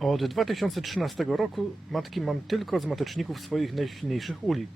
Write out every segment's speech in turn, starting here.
Od 2013 roku matki mam tylko z mateczników swoich najsilniejszych uli.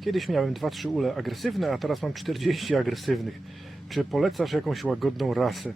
Kiedyś miałem 2-3 ule agresywne, a teraz mam 40 agresywnych. Czy polecasz jakąś łagodną rasę?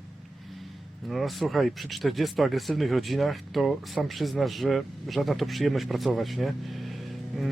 No słuchaj, przy 40 agresywnych rodzinach to sam przyznasz, że żadna to przyjemność pracować, nie?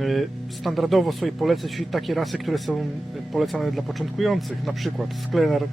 Yy, Standardowo sobie polecę Ci takie rasy, które są polecane dla początkujących, na przykład Sklenar,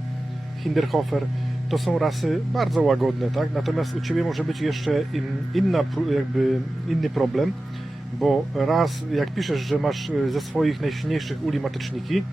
Hinderhofer, to są rasy bardzo łagodne, tak? Natomiast u Ciebie może być jeszcze in- inna, jakby inny problem, bo raz, jak piszesz, że masz y, ze swoich najsilniejszych uli mateczniki,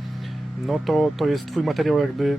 no to to jest Twój materiał jakby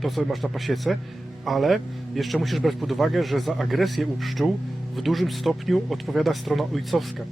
to, co masz na pasiece, ale jeszcze musisz brać pod uwagę, że za agresję u pszczół w dużym stopniu odpowiada strona ojcowska.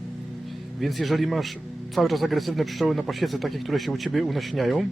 Więc jeżeli masz cały czas agresywne pszczoły na pasiece, takie, które się u Ciebie unaśniają,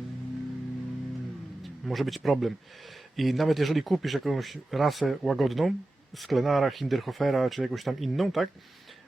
może być problem. I nawet jeżeli kupisz jakąś rasę łagodną, Sklenara, Hinderhofera czy jakąś tam inną, tak?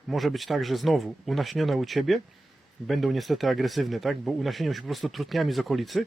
Może być tak, że znowu unaśnione u Ciebie będą niestety agresywne, tak? Bo unasienią się po prostu trutniami z okolicy,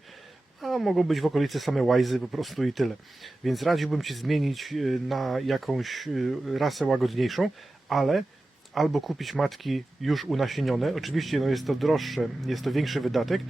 a mogą być w okolicy same łajzy po prostu i tyle. Więc radziłbym Ci zmienić y, na jakąś y, rasę łagodniejszą, ale albo kupić matki już unasienione, oczywiście no jest to droższe, jest to większy wydatek,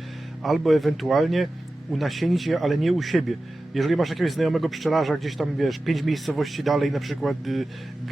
albo ewentualnie unasienić je, ale nie u siebie. Jeżeli masz jakiegoś znajomego pszczelarza gdzieś tam, wiesz, pięć miejscowości dalej, na przykład,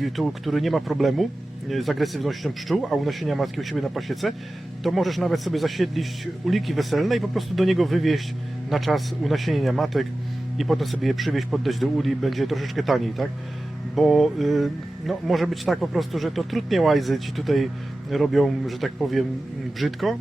y, tu, który nie ma problemu y, z agresywnością pszczół, a unasienia matki u siebie na pasiece, to możesz nawet sobie zasiedlić uliki weselne i po prostu do niego wywieźć na czas unasienienia matek i potem sobie je przywieźć, poddać do uli, będzie troszeczkę taniej, tak? Bo y, no, może być tak po prostu, że to trudnie łajzy ci tutaj robią, że tak powiem, brzydko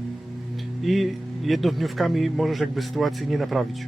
i jednodniówkami możesz jakby sytuacji nie naprawić.